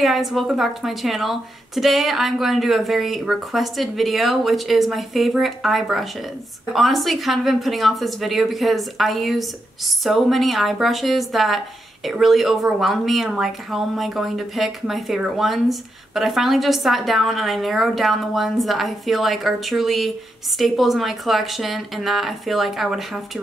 Hey guys, welcome back to my channel. Today I'm going to do a very requested video, which is my favorite eye brushes. I've honestly kind of been putting off this video because I use so many eye brushes that it really overwhelmed me and I'm like, how am I going to pick my favorite ones? But I finally just sat down and I narrowed down the ones that I feel like are truly staples in my collection and that I feel like I would have to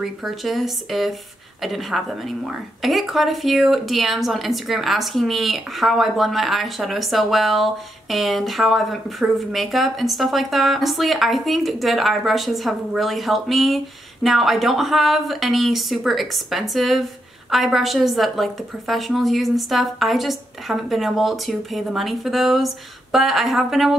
repurchase if I didn't have them anymore. I get quite a few DMs on Instagram asking me how I blend my eyeshadow so well and how I've improved makeup and stuff like that. Honestly, I think good eye brushes have really helped me. Now, I don't have any super expensive eye brushes that like the professionals use and stuff. I just haven't been able to pay the money for those, but I have been able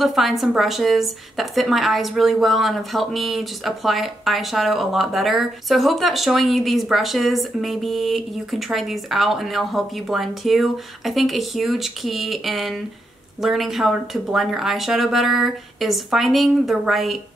to find some brushes that fit my eyes really well and have helped me just apply eyeshadow a lot better. So I hope that showing you these brushes, maybe you can try these out and they'll help you blend too. I think a huge key in learning how to blend your eyeshadow better is finding the right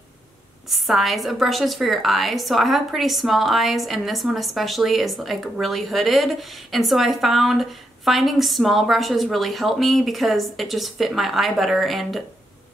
size of brushes for your eyes. So I have pretty small eyes and this one especially is like really hooded. And so I found finding small brushes really helped me because it just fit my eye better and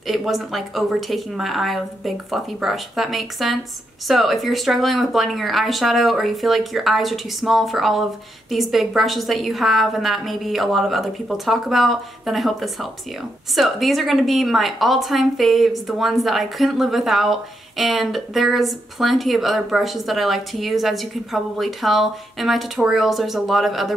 it wasn't like overtaking my eye with a big fluffy brush, if that makes sense. So if you're struggling with blending your eyeshadow or you feel like your eyes are too small for all of these big brushes that you have and that maybe a lot of other people talk about, then I hope this helps you. So these are going to be my all-time faves, the ones that I couldn't live without, and there's plenty of other brushes that I like to use as you can probably tell in my tutorials there's a lot of other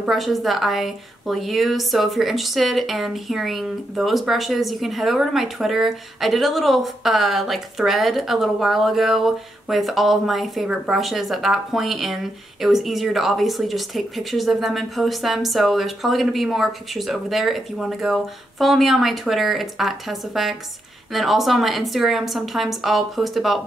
brushes that I will use so if you're interested in hearing those brushes you can head over to my Twitter I did a little uh, like thread a little while ago with all of my favorite brushes at that point and it was easier to obviously just take pictures of them and post them so there's probably going to be more pictures over there if you want to go follow me on my Twitter it's at tesseffects and then also on my Instagram, sometimes I'll post about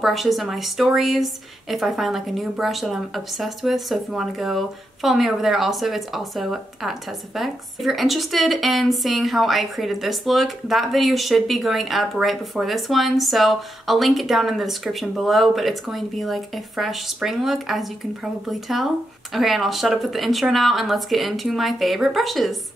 brushes in my stories if I find like a new brush that I'm obsessed with. So if you want to go follow me over there also, it's also at tesseffects. If you're interested in seeing how I created this look, that video should be going up right before this one. So I'll link it down in the description below, but it's going to be like a fresh spring look as you can probably tell. Okay, and I'll shut up with the intro now and let's get into my favorite brushes.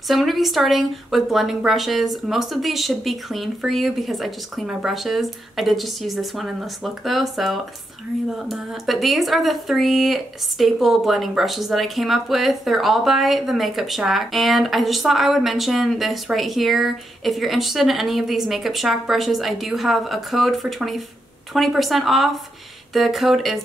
So I'm going to be starting with blending brushes. Most of these should be clean for you because I just clean my brushes. I did just use this one in this look though, so sorry about that. But these are the three staple blending brushes that I came up with. They're all by The Makeup Shack, and I just thought I would mention this right here. If you're interested in any of these Makeup Shack brushes, I do have a code for 20 20% off the code is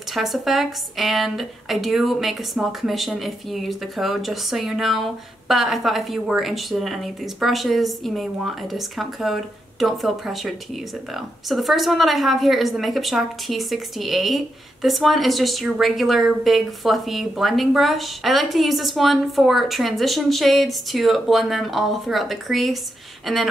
tesseffects and I do make a small commission if you use the code just so you know but I thought if you were interested in any of these brushes you may want a discount code. Don't feel pressured to use it though. So the first one that I have here is the Makeup Shack T68. This one is just your regular big fluffy blending brush. I like to use this one for transition shades to blend them all throughout the crease. And then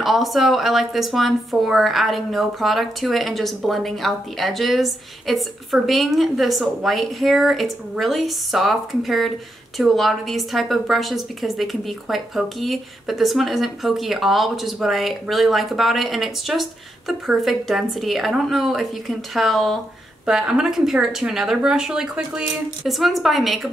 also I like this one for adding no product to it and just blending out the edges. It's for being this white hair, it's really soft compared to a lot of these type of brushes because they can be quite pokey, but this one isn't pokey at all, which is what I really like about it. And it's just the perfect density. I don't know if you can tell but I'm going to compare it to another brush really quickly. This one's by Makeup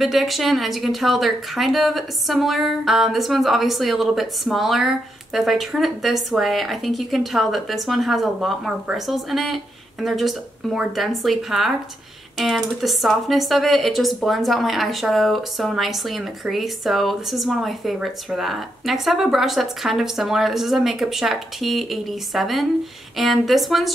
Addiction. As you can tell, they're kind of similar. Um, this one's obviously a little bit smaller, but if I turn it this way, I think you can tell that this one has a lot more bristles in it, and they're just more densely packed. And with the softness of it, it just blends out my eyeshadow so nicely in the crease. So this is one of my favorites for that. Next I have a brush that's kind of similar. This is a Makeup Shack T87. And this one's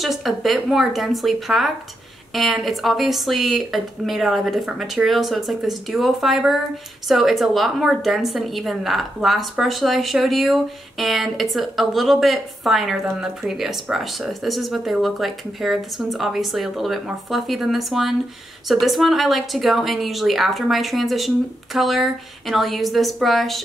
just a bit more densely packed and it's obviously a, made out of a different material so it's like this duo fiber. So it's a lot more dense than even that last brush that I showed you and it's a, a, little bit finer than the previous brush. So this is what they look like compared. This one's obviously a little bit more fluffy than this one. So this one I like to go in usually after my transition color and I'll use this brush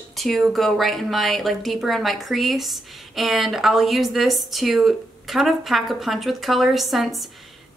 to go right in my like deeper in my crease and I'll use this to kind of pack a punch with colors since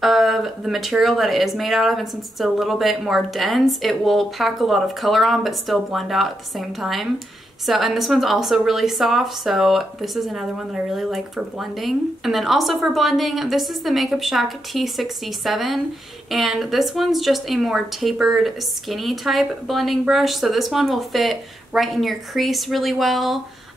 of the material that it is made out of and since it's a little bit more dense it will pack a lot of color on but still blend out at the same time. So, and this one's also really soft, so this is another one that I really like for blending. And then also for blending, this is the Makeup Shack T67, and this one's just a more tapered, skinny type blending brush, so this one will fit right in your crease really well.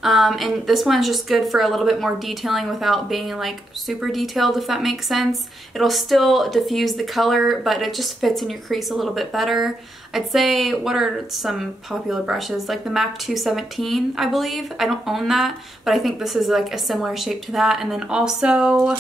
Um, and this one's just good for a little bit more detailing without being like super detailed if that makes sense. It'll still diffuse the color but it just fits in your crease a little bit better. I'd say what are some popular brushes like the MAC 217 I believe. I don't own that but I think this is like a similar shape to that and then also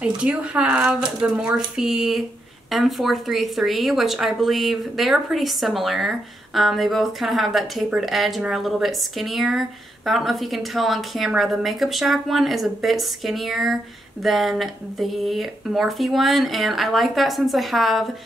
I do have the Morphe M433 which I believe they are pretty similar. Um, they both kind of have that tapered edge and are a little bit skinnier. But I don't know if you can tell on camera, the Makeup Shack one is a bit skinnier than the Morphe one. And I like that since I have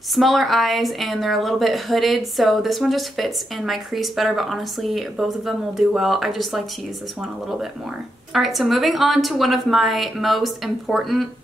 smaller eyes and they're a little bit hooded so this one just fits in my crease better but honestly both of them will do well I just like to use this one a little bit more alright so moving on to one of my most important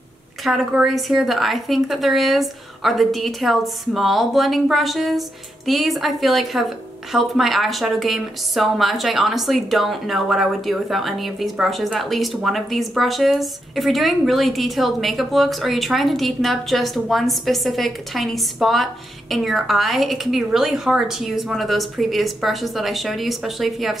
categories here that I think that there is are the detailed small blending brushes. These I feel like have helped my eyeshadow game so much. I honestly don't know what I would do without any of these brushes, at least one of these brushes. If you're doing really detailed makeup looks or you're trying to deepen up just one specific tiny spot in your eye, it can be really hard to use one of those previous brushes that I showed you, especially if you have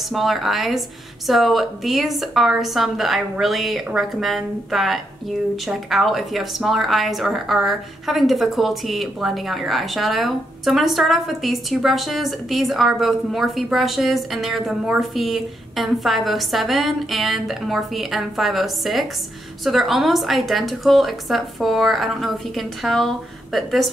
smaller eyes. So these are some that I really recommend that you check out if you have smaller eyes or are having difficulty blending out your eyeshadow. So I'm going to start off with these two brushes. These are both Morphe brushes and they're the Morphe M507 and Morphe M506. So they're almost identical except for, I don't know if you can tell, but this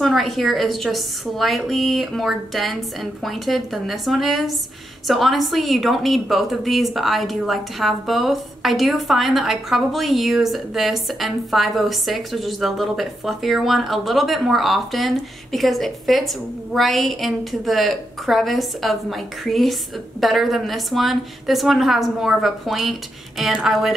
one right here is just slightly more dense and pointed than this one is. So honestly, you don't need both of these, but I do like to have both. I do find that I probably use this M506, which is the little bit fluffier one, a little bit more often because it fits right into the crevice of my crease better than this one. This one has more of a point and I would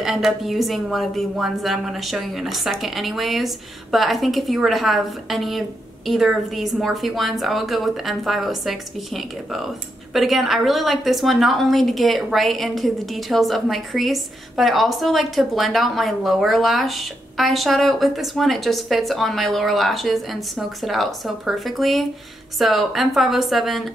end up using one of the ones that I'm going to show you in a second anyways. But I think if you were to have any of either of these Morphe ones, I would go with the M506 if you can't get both. But again, I really like this one not only to get right into the details of my crease, but I also like to blend out my lower lash eyeshadow with this one. It just fits on my lower lashes and smokes it out so perfectly. So M507,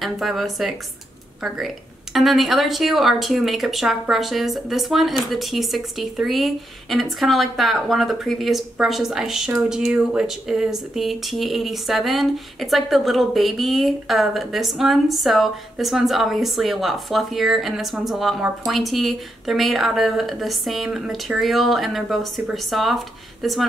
M506 are great. And then the other two are two Makeup Shack brushes. This one is the T63 and it's kind of like that one of the previous brushes I showed you which is the T87. It's like the little baby of this one so this one's obviously a lot fluffier and this one's a lot more pointy. They're made out of the same material and they're both super soft. This one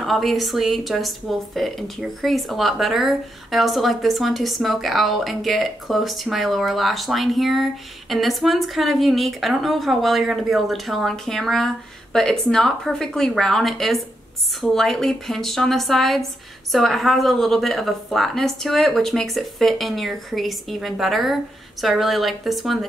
obviously just will fit into your crease a lot better. I also like this one to smoke out and get close to my lower lash line here and this one's kind of unique. I don't know how well you're going to be able to tell on camera, but it's not perfectly round. It is slightly pinched on the sides, so it has a little bit of a flatness to it, which makes it fit in your crease even better. So I really like this one, the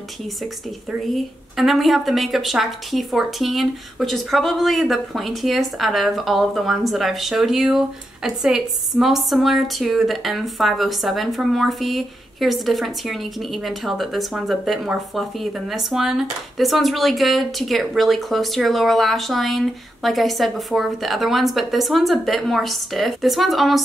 T63. And then we have the Makeup Shack T14, which is probably the pointiest out of all of the ones that I've showed you. I'd say it's most similar to the M507 from Morphe. Here's the difference here and you can even tell that this one's a bit more fluffy than this one. This one's really good to get really close to your lower lash line, like I said before with the other ones, but this one's a bit more stiff. This one's almost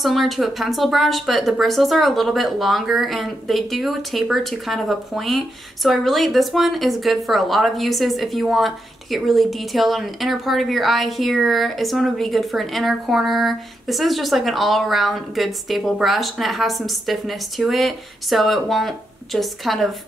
similar to a pencil brush, but the bristles are a little bit longer and they do taper to kind of a point. So I really, this one is good for a lot of uses if you want get really detailed on an inner part of your eye here. This one would be good for an inner corner. This is just like an all-around good staple brush and it has some stiffness to it so it won't just kind of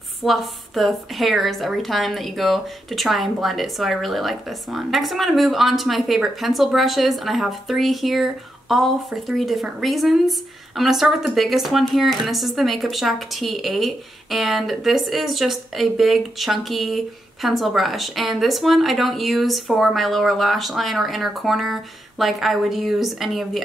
fluff the hairs every time that you go to try and blend it so I really like this one. Next I'm going to move on to my favorite pencil brushes and I have three here all for three different reasons. I'm going to start with the biggest one here and this is the Makeup Shack T8 and this is just a big chunky pencil brush and this one I don't use for my lower lash line or inner corner like I would use any of the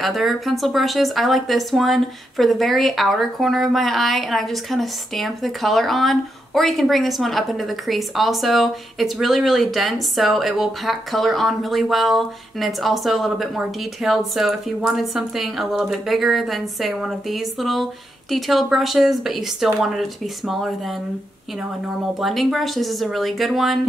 other pencil brushes. I like this one for the very outer corner of my eye and I just kind of stamp the color on or you can bring this one up into the crease also. It's really, really dense, so it will pack color on really well, and it's also a little bit more detailed, so if you wanted something a little bit bigger than, say, one of these little detailed brushes, but you still wanted it to be smaller than, you know, a normal blending brush, this is a really good one.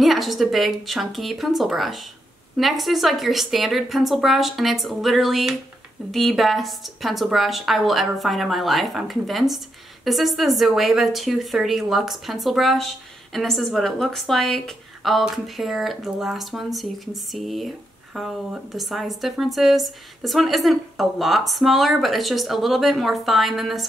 Yeah, it's just a big, chunky pencil brush. Next is like your standard pencil brush, and it's literally the best pencil brush I will ever find in my life, I'm convinced. This is the Zoeva 230 Luxe Pencil Brush, and this is what it looks like. I'll compare the last one so you can see how the size difference is. This one isn't a lot smaller, but it's just a little bit more fine than this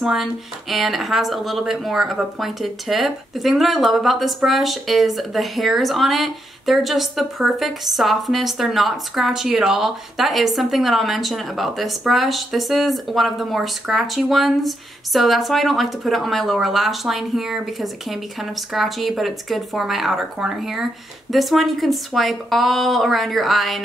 one, and it has a little bit more of a pointed tip. The thing that I love about this brush is the hairs on it. They're just the perfect softness. They're not scratchy at all. That is something that I'll mention about this brush. This is one of the more scratchy ones, so that's why I don't like to put it on my lower lash line here because it can be kind of scratchy, but it's good for my outer corner here. This one you can swipe all around your eye and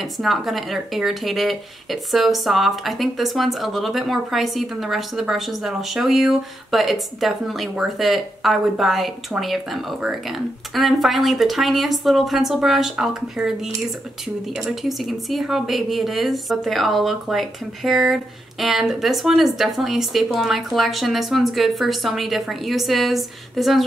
it's not gonna ir irritate it. It's so soft. I think this one's a little bit more pricey than the rest of the brushes that I'll show you, but it's definitely worth it. I would buy 20 of them over again. And then finally, the tiniest little pencil brush brush. I'll compare these to the other two so you can see how baby it is, what they all look like compared. And this one is definitely a staple in my collection. This one's good for so many different uses. This one's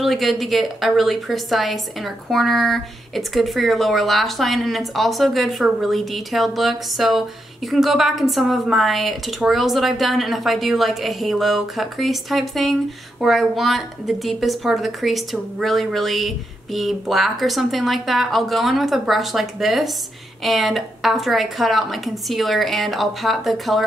really good to get a really precise inner corner. It's good for your lower lash line and it's also good for really detailed looks. So you can go back in some of my tutorials that I've done and if I do like a halo cut crease type thing where I want the deepest part of the crease to really, really be black or something like that, I'll go in with a brush like this and after I cut out my concealer and I'll pat the color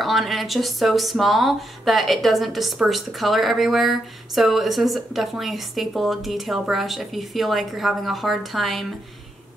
on and it's just so small that it doesn't disperse the color everywhere. So this is definitely a staple detail brush if you feel like you're having a hard time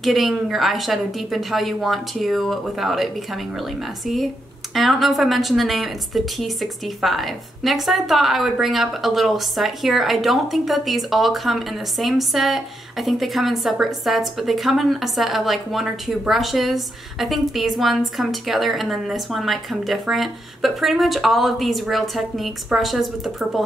getting your eyeshadow deepened how you want to without it becoming really messy. I don't know if I mentioned the name, it's the T65. Next I thought I would bring up a little set here. I don't think that these all come in the same set. I think they come in separate sets, but they come in a set of like one or two brushes. I think these ones come together and then this one might come different, but pretty much all of these Real Techniques brushes with the purple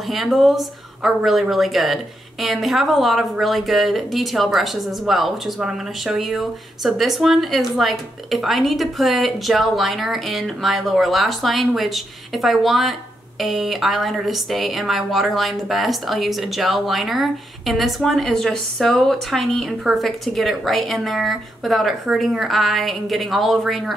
handles are really, really good. And they have a lot of really good detail brushes as well, which is what I'm going to show you. So this one is like, if I need to put gel liner in my lower lash line, which if I want a eyeliner to stay in my waterline the best, I'll use a gel liner. And this one is just so tiny and perfect to get it right in there without it hurting your eye and getting all over in your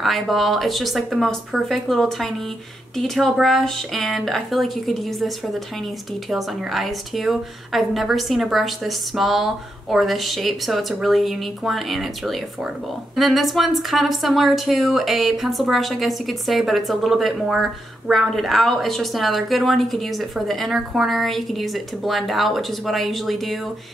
eyeball. It's just like the most perfect little tiny detail brush and I feel like you could use this for the tiniest details on your eyes too. I've never seen a brush this small or this shape so it's a really unique one and it's really affordable. And then this one's kind of similar to a pencil brush I guess you could say but it's a little bit more rounded out. It's just another good one. You could use it for the inner corner. You could use it to blend out which is what I usually do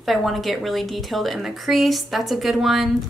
if I want to get really detailed in the crease. That's a good one.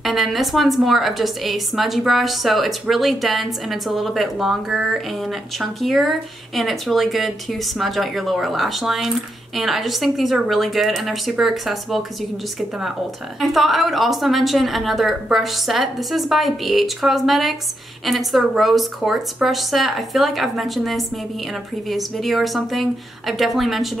And then this one's more of just a smudgy brush, so it's really dense and it's a little bit longer and chunkier, and it's really good to smudge out your lower lash line and I just think these are really good and they're super accessible because you can just get them at Ulta. I thought I would also mention another brush set. This is by BH Cosmetics and it's their Rose Quartz brush set. I feel like I've mentioned this maybe in a previous video or something. I've definitely mentioned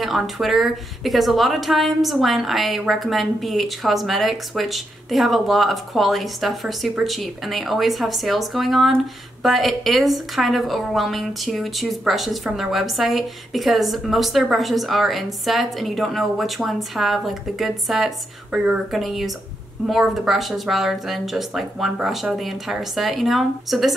it on Twitter because a lot of times when I recommend BH Cosmetics, which they have a lot of quality stuff for super cheap and they always have sales going on, but it is kind of overwhelming to choose brushes from their website because most of their brushes are in sets and you don't know which ones have like the good sets where you're going to use more of the brushes rather than just like one brush out of the entire set, you know? So this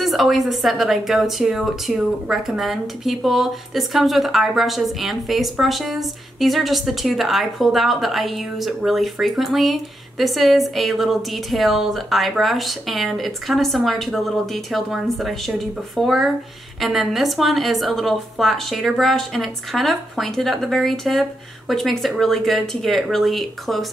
is always the set that I go to to recommend to people. This comes with eye brushes and face brushes. These are just the two that I pulled out that I use really frequently. This is a little detailed eye brush and it's kind of similar to the little detailed ones that I showed you before. And then this one is a little flat shader brush and it's kind of pointed at the very tip, which makes it really good to get really close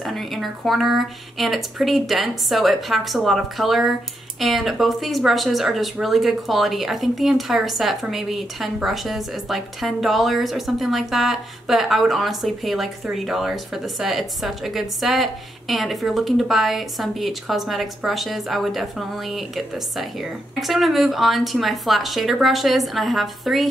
on your inner corner. And it's pretty pretty dense, so it packs a lot of color and both these brushes are just really good quality. I think the entire set for maybe 10 brushes is like $10 or something like that, but I would honestly pay like $30 for the set. It's such a good set, and if you're looking to buy some BH Cosmetics brushes, I would definitely get this set here. Next I'm going to move on to my flat shader brushes, and I have three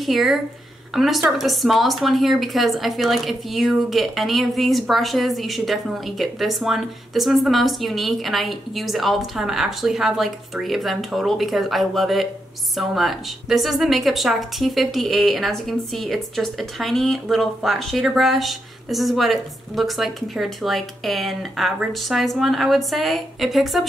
here. I'm going to start with the smallest one here because I feel like if you get any of these brushes, you should definitely get this one. This one's the most unique and I use it all the time. I actually have like three of them total because I love it so much. This is the Makeup Shack T58 and as you can see, it's just a tiny little flat shader brush. This is what it looks like compared to like an average size one, I would say. It picks up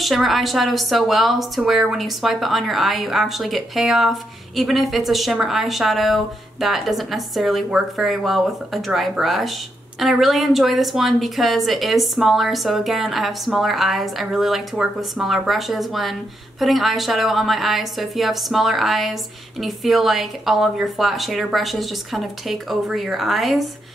shimmer eyeshadow so well to where when you swipe it on your eye, you actually get payoff. Even if it's a shimmer eyeshadow that doesn't necessarily work very well with a dry brush. And I really enjoy this one because it is smaller, so again, I have smaller eyes. I really like to work with smaller brushes when putting eyeshadow on my eyes, so if you have smaller eyes and you feel like all of your flat shader brushes just kind of take over your eyes,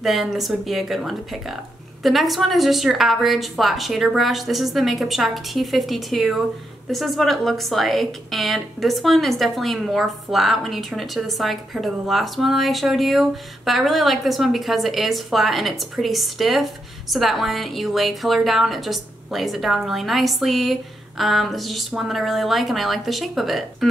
then this would be a good one to pick up. The next one is just your average flat shader brush. This is the Makeup Shack T52. This is what it looks like, and this one is definitely more flat when you turn it to the side compared to the last one that I showed you, but I really like this one because it is flat and it's pretty stiff, so that when you lay color down, it just lays it down really nicely. Um, this is just one that I really like and I like the shape of it. And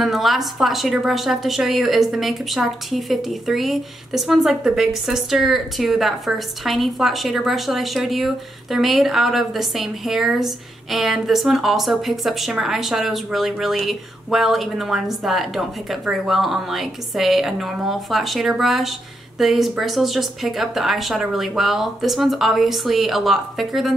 then the last flat shader brush I have to show you is the Makeup Shack T53. This one's like the big sister to that first tiny flat shader brush that I showed you. They're made out of the same hairs and this one also picks up shimmer eyeshadows really, really well, even the ones that don't pick up very well on like, say, a normal flat shader brush. These bristles just pick up the eyeshadow really well. This one's obviously a lot thicker than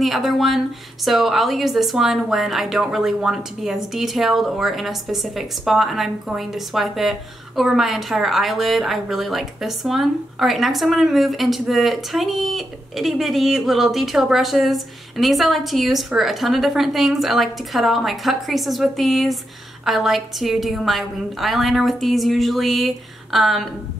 the other one, so I'll use this one when I don't really want it to be as detailed or in a specific spot and I'm going to swipe it over my entire eyelid. I really like this one. All right, next I'm gonna move into the tiny itty bitty little detail brushes. And these I like to use for a ton of different things. I like to cut out my cut creases with these. I like to do my winged eyeliner with these usually. Um,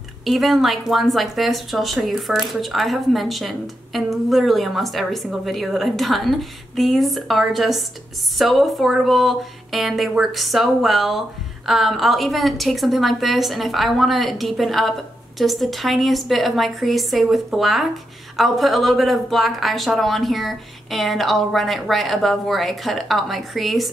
even like ones like this, which I'll show you first, which I have mentioned in literally almost every single video that I've done. These are just so affordable and they work so well. Um, I'll even take something like this and if I want to deepen up just the tiniest bit of my crease, say with black, I'll put a little bit of black eyeshadow on here and I'll run it right above where I cut out my crease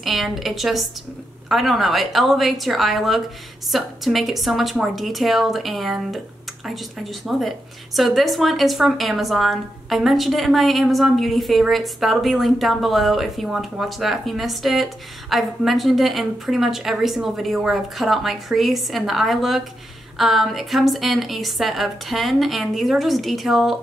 and it just I don't know, it elevates your eye look so to make it so much more detailed and I just I just love it. So this one is from Amazon. I mentioned it in my Amazon beauty favorites. That'll be linked down below if you want to watch that if you missed it. I've mentioned it in pretty much every single video where I've cut out my crease and the eye look. Um, it comes in a set of 10 and these are just detail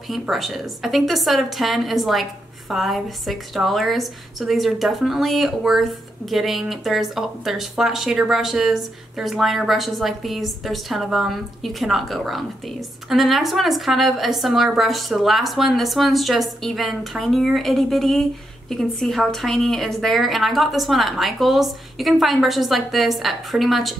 paint brushes. I think the set of 10 is like five six dollars. So these are definitely worth getting. There's oh, there's flat shader brushes there's liner brushes like these there's 10 of them you cannot go wrong with these. And the next one is kind of a similar brush to the last one. This one's just even tinier itty bitty. You can see how tiny it is there. And I got this one at Michael's. You can find brushes like this at pretty much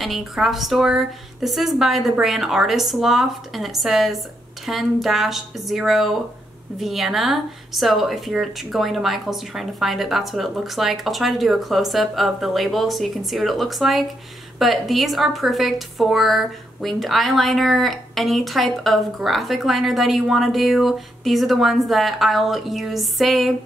any craft store. This is by the brand Artist Loft and it says 10-0 Vienna. So if you're going to Michael's and trying to find it, that's what it looks like. I'll try to do a close-up of the label so you can see what it looks like. But these are perfect for winged eyeliner, any type of graphic liner that you want to do. These are the ones that I'll use. Say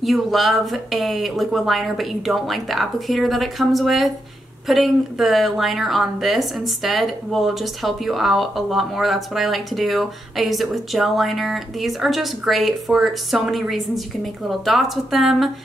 you love a liquid liner but you don't like the applicator that it comes with. Putting the liner on this instead will just help you out a lot more. That's what I like to do. I use it with gel liner. These are just great for so many reasons. You can make little dots with them.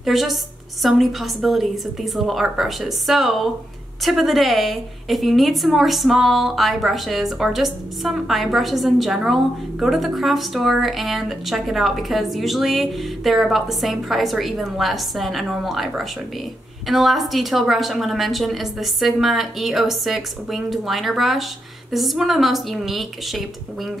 There's just so many possibilities with these little art brushes. So tip of the day, if you need some more small eye brushes or just some eye brushes in general, go to the craft store and check it out because usually they're about the same price or even less than a normal eye brush would be. And the last detail brush I'm going to mention is the Sigma E06 Winged Liner Brush. This is one of the most unique shaped winged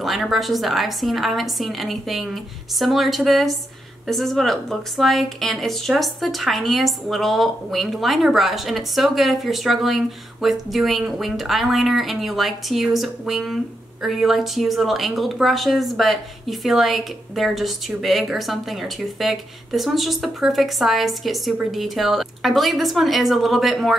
liner brushes that I've seen. I haven't seen anything similar to this. This is what it looks like and it's just the tiniest little winged liner brush and it's so good if you're struggling with doing winged eyeliner and you like to use wing or you like to use little angled brushes but you feel like they're just too big or something or too thick, this one's just the perfect size to get super detailed. I believe this one is a little bit more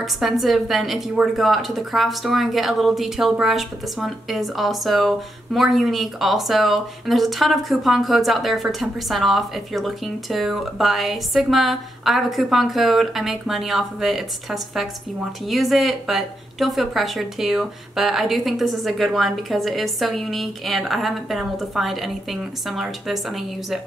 expensive than if you were to go out to the craft store and get a little detailed brush, but this one is also more unique also. And there's a ton of coupon codes out there for 10% off if you're looking to buy Sigma. I have a coupon code, I make money off of it. It's tesseffects if you want to use it, but don't feel pressured to, but I do think this is a good one because it is so unique and I haven't been able to find anything similar to this and I use it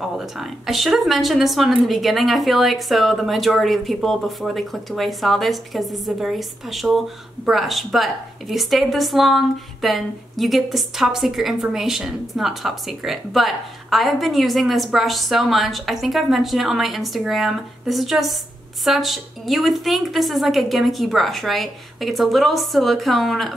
all the time. I should have mentioned this one in the beginning, I feel like, so the majority of the people before they clicked away saw this because this is a very special brush, but if you stayed this long, then you get this top secret information. It's not top secret, but I have been using this brush so much. I think I've mentioned it on my Instagram. This is just such, you would think this is like a gimmicky brush, right? Like it's a little silicone,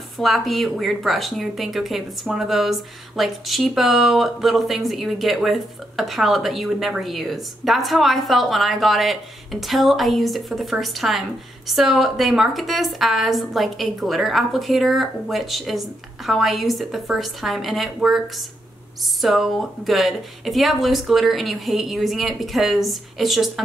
flappy, weird brush, and you would think, okay, that's one of those like cheapo little things that you would get with a palette that you would never use. That's how I felt when I got it until I used it for the first time. So they market this as like a glitter applicator, which is how I used it the first time, and it works so good. If you have loose glitter and you hate using it because it's just a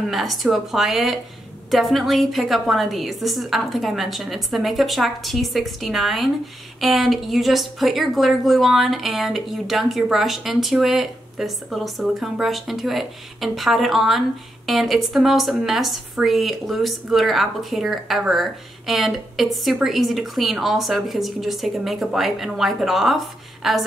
mess to apply it, definitely pick up one of these. This is, I don't think I mentioned, it's the Makeup Shack T69 and you just put your glitter glue on and you dunk your brush into it this little silicone brush into it and pat it on and it's the most mess-free loose glitter applicator ever and it's super easy to clean also because you can just take a makeup wipe and wipe it off as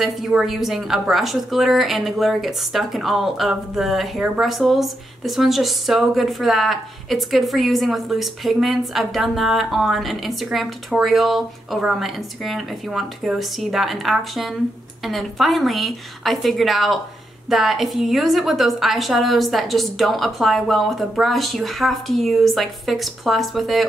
if you were using a brush with glitter and the glitter gets stuck in all of the hair bristles. This one's just so good for that. It's good for using with loose pigments. I've done that on an Instagram tutorial over on my Instagram if you want to go see that in action. And then finally, I figured out that if you use it with those eyeshadows that just don't apply well with a brush, you have to use like Fix Plus with it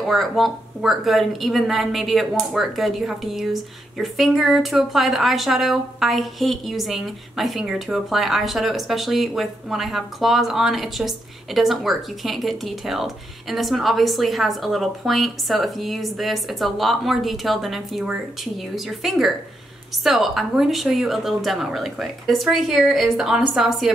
or it won't work good and even then maybe it won't work good. You have to use your finger to apply the eyeshadow. I hate using my finger to apply eyeshadow, especially with when I have claws on. It's just, it doesn't work. You can't get detailed. And this one obviously has a little point, so if you use this, it's a lot more detailed than if you were to use your finger. So I'm going to show you a little demo really quick. This right here is the Anastasia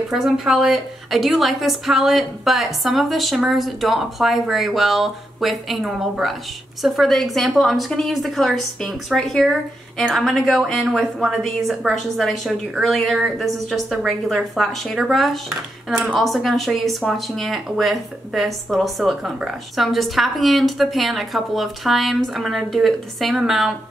Prism palette. I do like this palette, but some of the shimmers don't apply very well with a normal brush. So for the example, I'm just going to use the color Sphinx right here, and I'm going to go in with one of these brushes that I showed you earlier. This is just the regular flat shader brush, and then I'm also going to show you swatching it with this little silicone brush. So I'm just tapping it into the pan a couple of times. I'm going to do it the same amount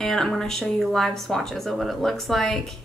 and I'm going to show you live swatches of what it looks like.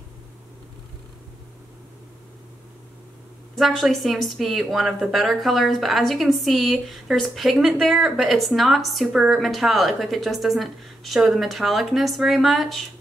This actually seems to be one of the better colors, but as you can see, there's pigment there, but it's not super metallic. Like it just doesn't show the metallicness very much.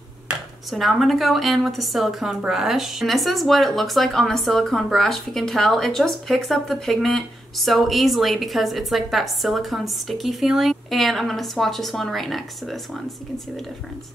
So now I'm to go in with the silicone brush. And this is what it looks like on the silicone brush. If you can tell, it just picks up the pigment so easily because it's like that silicone sticky feeling. And I'm going to swatch this one right next to this one so you can see the difference.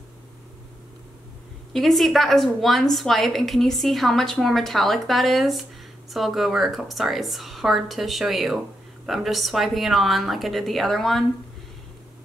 You can see that is one swipe and can you see how much more metallic that is? So I'll go over a couple, sorry it's hard to show you, but I'm just swiping it on like I did the other one.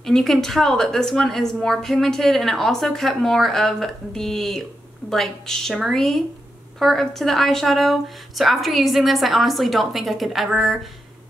And you can tell that this one is more pigmented and it also kept more of the like shimmery part of to the eyeshadow. So after using this, I honestly don't think I could ever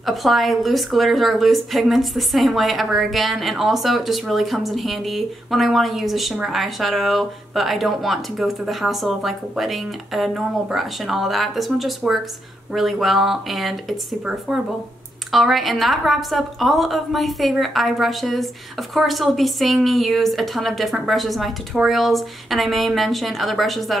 apply loose glitters or loose pigments the same way ever again and also it just really comes in handy when I want to use a shimmer eyeshadow but I don't want to go through the hassle of like wetting a normal brush and all that. This one just works really well and it's super affordable. Alright, and that wraps up all of my favorite eye brushes. Of course, you'll be seeing me use a ton of different brushes in my tutorials, and I may mention other brushes that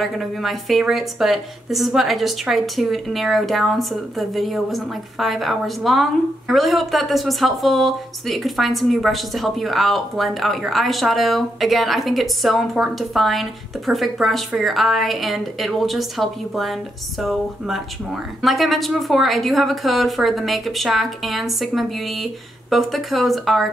are going to be my favorites, but this is what I just tried to narrow down so that the video wasn't like five hours long. I really hope that this was helpful so that you could find some new brushes to help you out, blend out your eyeshadow. Again, I think it's so important to find the perfect brush for your eye, and it will just help you blend so much more. Like I mentioned before, I do have a code for the Makeup Shack and Sigma Beauty Both the codes are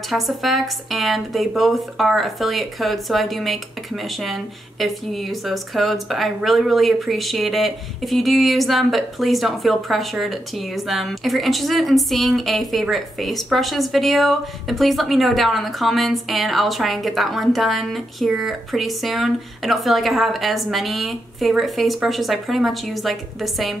tesseffects and they both are affiliate codes so I do make a commission if you use those codes but I really really appreciate it if you do use them but please don't feel pressured to use them. If you're interested in seeing a favorite face brushes video then please let me know down in the comments and I'll try and get that one done here pretty soon. I don't feel like I have as many favorite face brushes. I pretty much use like the same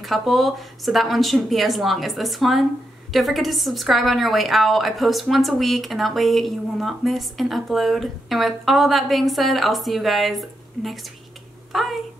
couple so that one shouldn't be as long as this one. Don't forget to subscribe on your way out. I post once a week and that way you will not miss an upload. And with all that being said, I'll see you guys next week. Bye!